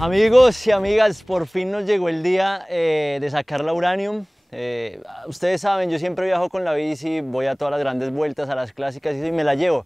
Amigos y amigas, por fin nos llegó el día eh, de sacar la Uranium. Eh, ustedes saben, yo siempre viajo con la bici, voy a todas las grandes vueltas, a las clásicas y me la llevo.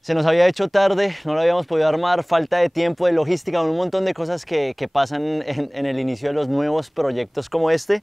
Se nos había hecho tarde, no lo habíamos podido armar, falta de tiempo, de logística, un montón de cosas que, pasan en, en, el inicio de los nuevos proyectos como este.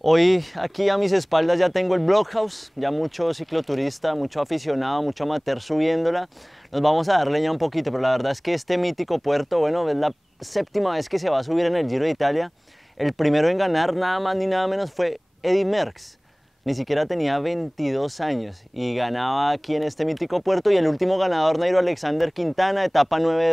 Hoy aquí a mis espaldas ya tengo el Blockhouse, ya mucho cicloturista, mucho aficionado, mucho amateur subiéndola. Nos vamos a dar leña un poquito, pero la verdad es que este mítico puerto, bueno, es la séptima vez que se va a subir en el Giro de Italia. El primero en ganar nada más ni nada menos fue Eddie Merckx. Ni siquiera tenía 22 años y ganaba aquí en este mítico puerto. Y el último ganador, Nairo Alexander Quintana, etapa 9 de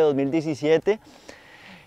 2017.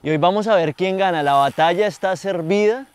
Y hoy vamos a ver quién gana. La batalla está servida.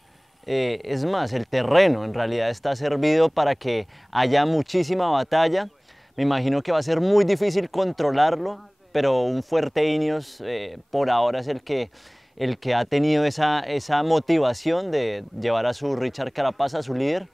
Eh, es más, el terreno en realidad está servido para que haya muchísima batalla. Me imagino que va a ser muy difícil controlarlo, pero un fuerte Ineos eh, por ahora es el que, el que ha tenido esa, esa motivación de llevar a su Richard Carapaz, a su líder,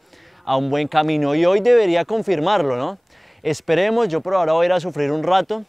a un buen camino y hoy debería confirmarlo, ¿no? Esperemos, yo por ahora voy a ir a sufrir un rato,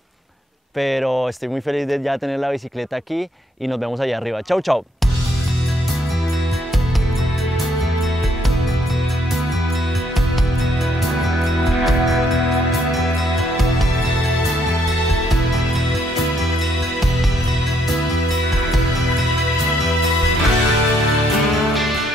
pero estoy muy feliz de ya tener la bicicleta aquí y nos vemos allá arriba. Chau, chau.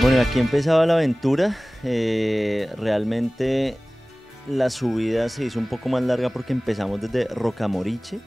Bueno, aquí empezaba la aventura. Eh, realmente la subida se hizo un poco más larga porque empezamos desde Rocamoriche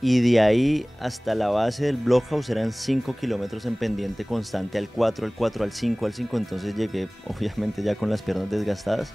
y de ahí hasta la base del Blockhouse eran 5 kilómetros en pendiente constante al 4, al 4, al 5, al 5. Entonces llegué obviamente ya con las piernas desgastadas.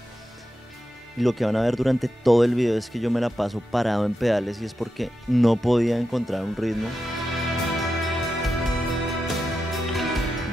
Y lo que van a ver durante todo el video es que yo me la paso parado en pedales y es porque no podía encontrar un ritmo.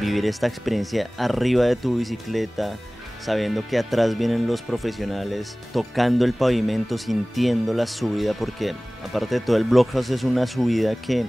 Vivir esta experiencia arriba de tu bicicleta, sabiendo que atrás vienen los profesionales, tocando el pavimento, sintiendo la subida, porque aparte de todo el Blockhouse es una subida que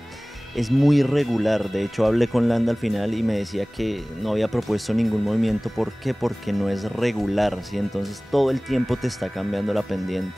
es muy irregular. De hecho, hablé con Landa al final y me decía que no había propuesto ningún movimiento. ¿Por qué? Porque no es regular, ¿sí? Entonces todo el tiempo te está cambiando la pendiente.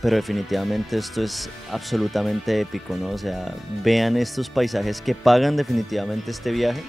Pero definitivamente esto es absolutamente épico, ¿no? O sea, vean estos paisajes que pagan definitivamente este viaje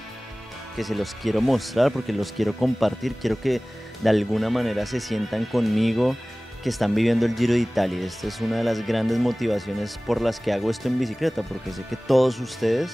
que se los quiero mostrar, porque los quiero compartir, quiero que de alguna manera se sientan conmigo que están viviendo el Giro de Italia. Esta es una de las grandes motivaciones por las que hago esto en bicicleta, porque sé que todos ustedes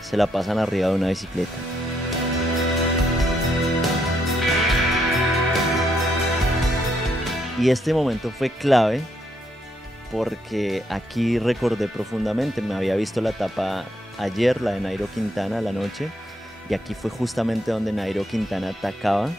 se la pasan arriba de una bicicleta. Y este momento fue clave porque aquí recordé profundamente, me había visto la etapa ayer, la de Nairo Quintana, la noche, y aquí fue justamente donde Nairo Quintana atacaba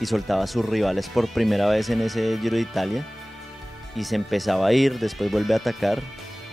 y soltaba a sus rivales por primera vez en ese Giro de Italia. Y se empezaba a ir, después vuelve a atacar.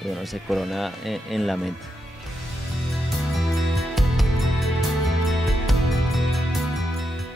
Y bueno, se corona en, la meta.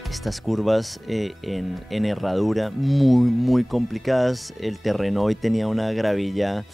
Estas curvas eh, en, en herradura muy, muy complicadas. El terreno hoy tenía una gravilla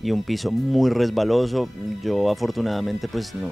y un piso muy resbaloso. Yo afortunadamente pues no,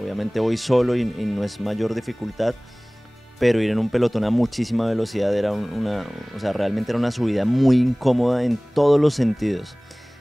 obviamente voy solo y, no es mayor dificultad, pero ir en un pelotón a muchísima velocidad era una, o sea, realmente era una subida muy incómoda en todos los sentidos.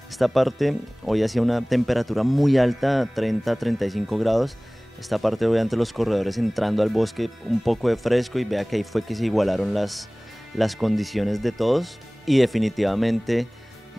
Esta parte hoy hacía una temperatura muy alta, 30-35 grados. Esta parte obviamente los corredores entrando al bosque un poco de fresco y vea que ahí fue que se igualaron las, las condiciones de todos y definitivamente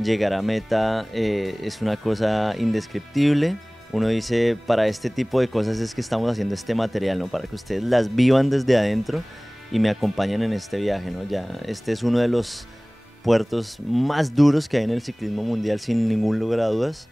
llegar a meta eh, es una cosa indescriptible. Uno dice, para este tipo de cosas es que estamos haciendo este material, ¿no? Para que ustedes las vivan desde adentro y me acompañen en este viaje, ¿no? Ya este es uno de los puertos más duros que hay en el ciclismo mundial sin ningún lugar a dudas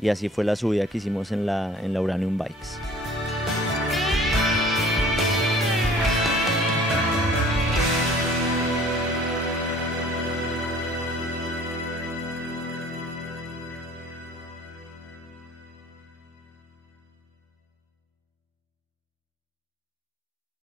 y así fue la subida que hicimos en la, en la Uranium Bikes.